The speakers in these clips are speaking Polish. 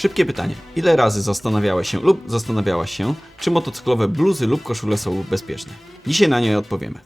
Szybkie pytanie. Ile razy zastanawiałeś się lub zastanawiałaś się, czy motocyklowe bluzy lub koszule są bezpieczne? Dzisiaj na nie odpowiemy.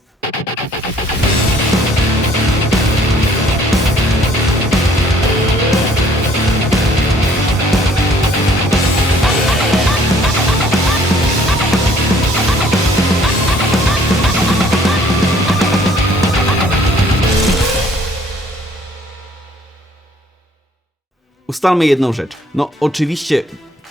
Ustalmy jedną rzecz. No, oczywiście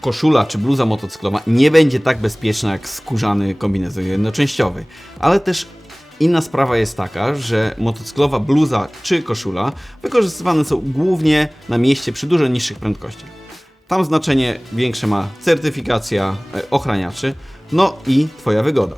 koszula czy bluza motocyklowa nie będzie tak bezpieczna jak skórzany kombinezon jednoczęściowy, ale też inna sprawa jest taka, że motocyklowa bluza czy koszula wykorzystywane są głównie na mieście przy dużo niższych prędkościach. Tam znaczenie większe ma certyfikacja e, ochraniaczy, no i Twoja wygoda.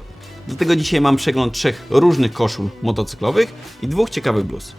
Dlatego dzisiaj mam przegląd trzech różnych koszul motocyklowych i dwóch ciekawych bluz.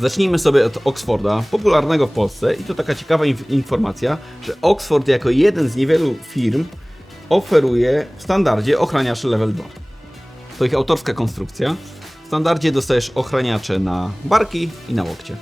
Zacznijmy sobie od Oxforda, popularnego w Polsce i to taka ciekawa inf- informacja, że Oxford jako jeden z niewielu firm oferuje w standardzie ochraniacze level 2. To ich autorska konstrukcja. W standardzie dostajesz ochraniacze na barki i na łokcie.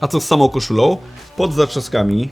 A co z samą koszulą? Pod zatrzaskami,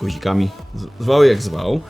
guzikami, zwał jak zwał.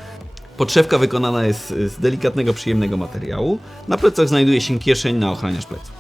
Podszewka wykonana jest z delikatnego, przyjemnego materiału. Na plecach znajduje się kieszeń na ochraniacz pleców.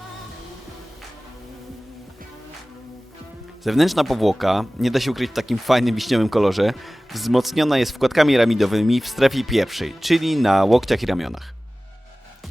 Zewnętrzna powłoka, nie da się ukryć w takim fajnym wiśniowym kolorze, wzmocniona jest wkładkami ramidowymi w strefie pierwszej, czyli na łokciach i ramionach.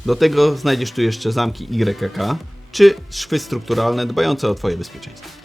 Do tego znajdziesz tu jeszcze zamki YKK, czy szwy strukturalne dbające o Twoje bezpieczeństwo.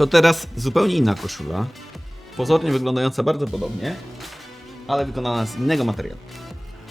To teraz zupełnie inna koszula, pozornie wyglądająca bardzo podobnie, ale wykonana z innego materiału.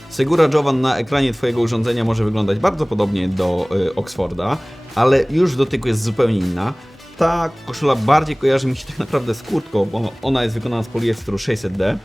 Segura Jovan na ekranie Twojego urządzenia może wyglądać bardzo podobnie do y, Oxforda, ale już w dotyku jest zupełnie inna. Ta koszula bardziej kojarzy mi się tak naprawdę z kurtką, bo ona jest wykonana z poliestru 600D.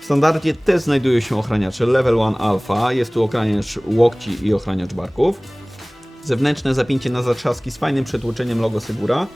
W standardzie też znajdują się ochraniacze Level 1 Alpha, jest tu ochraniacz łokci i ochraniacz barków. Zewnętrzne zapięcie na zatrzaski z fajnym przetłoczeniem logo Segura.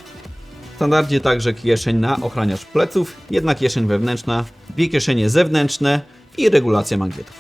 Standardzie także kieszeń na ochraniacz pleców, jedna kieszeń wewnętrzna, dwie kieszenie zewnętrzne i regulacja mangietów.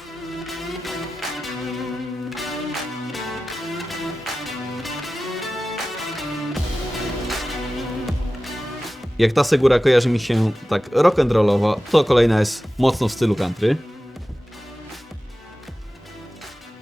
Jak ta Segura kojarzy mi się tak rock'n'rollowo, to kolejna jest mocno w stylu country.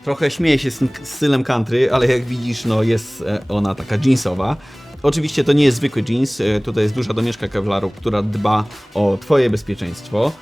Trochę śmieje się z stylem country, ale jak widzisz, no jest e, ona taka jeansowa. Oczywiście to nie jest zwykły jeans, e, tutaj jest duża domieszka kevlaru, która dba o Twoje bezpieczeństwo.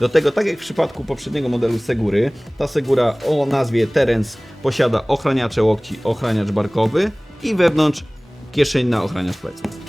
Do tego, tak jak w przypadku poprzedniego modelu Segury, ta Segura o nazwie Terence posiada ochraniacze łokci, ochraniacz barkowy i wewnątrz kieszeń na ochraniacz pleców.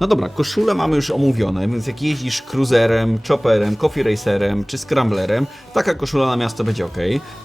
No dobra, koszule mamy już omówione, więc jak jeździsz cruiserem, chopperem, coffee racerem czy scramblerem, taka koszula na miasto będzie ok.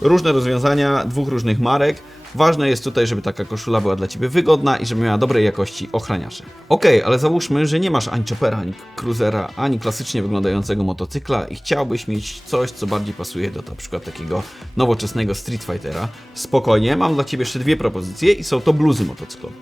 Różne rozwiązania, dwóch różnych marek. Ważne jest tutaj, żeby taka koszula była dla Ciebie wygodna i żeby miała dobrej jakości ochraniacze. Ok, ale załóżmy, że nie masz ani choppera, ani cruisera, ani klasycznie wyglądającego motocykla i chciałbyś mieć coś, co bardziej pasuje do na przykład takiego nowoczesnego Street Fightera. Spokojnie, mam dla Ciebie jeszcze dwie propozycje i są to bluzy motocyklowe.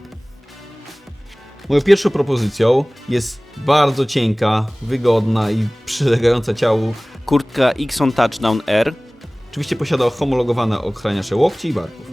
Moją pierwszą propozycją jest bardzo cienka, wygodna i przylegająca ciału. Kurtka Xon Touchdown R. Oczywiście posiada homologowane ochraniacze łokci i barków.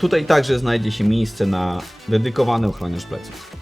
Tutaj także znajdzie się miejsce na dedykowany ochraniacz pleców.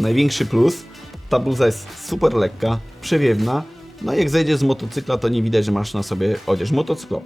Największy plus, ta bluza jest super lekka, przewiewna, no i jak zejdziesz z motocykla, to nie widać, że masz na sobie odzież motocyklową.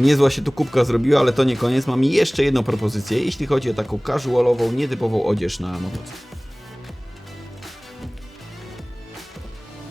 Niezła się tu kubka zrobiła, ale to nie koniec. Mam jeszcze jedną propozycję, jeśli chodzi o taką casualową, nietypową odzież na motocykl.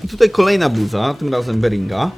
I tutaj kolejna bluza, tym razem Beringa.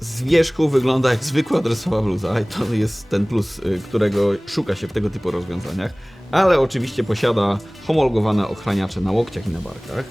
z wierzchu wygląda jak zwykła dresowa bluza i to jest ten plus, y, którego szuka się w tego typu rozwiązaniach, ale oczywiście posiada homologowane ochraniacze na łokciach i na barkach.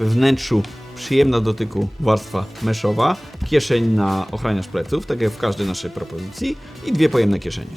We wnętrzu przyjemna do dotyku warstwa meszowa, kieszeń na ochraniacz pleców, tak jak w każdej naszej propozycji i dwie pojemne kieszenie.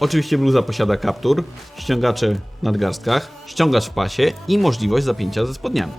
Oczywiście bluza posiada kaptur, ściągacze w nadgarstkach, ściągacz w pasie i możliwość zapięcia ze spodniami.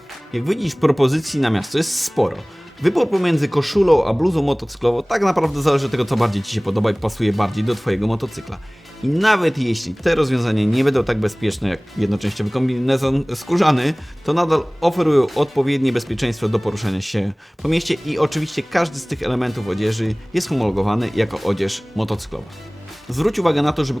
Jak widzisz, propozycji na miasto jest sporo. Wybór pomiędzy koszulą a bluzą motocyklową tak naprawdę zależy od tego, co bardziej Ci się podoba i pasuje bardziej do Twojego motocykla. I nawet jeśli te rozwiązania nie będą tak bezpieczne jak jednoczęściowy kombinezon skórzany, to nadal oferują odpowiednie bezpieczeństwo do poruszania się po mieście i oczywiście każdy z tych elementów odzieży jest homologowany jako odzież motocyklowa. Zwróć uwagę na to, żeby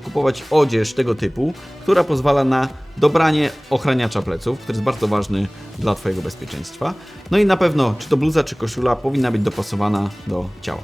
kupować odzież tego typu, która pozwala na dobranie ochraniacza pleców, który jest bardzo ważny dla Twojego bezpieczeństwa. No i na pewno, czy to bluza, czy koszula, powinna być dopasowana do ciała.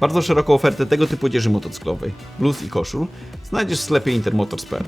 Bardzo szeroką ofertę tego typu odzieży motocyklowej, bluz i koszul, znajdziesz w sklepie Intermotors.pl.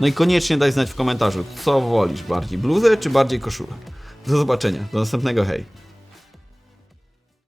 No i koniecznie daj znać w komentarzu, co wolisz, bardziej bluzę czy bardziej koszulę. Do zobaczenia, do następnego, hej!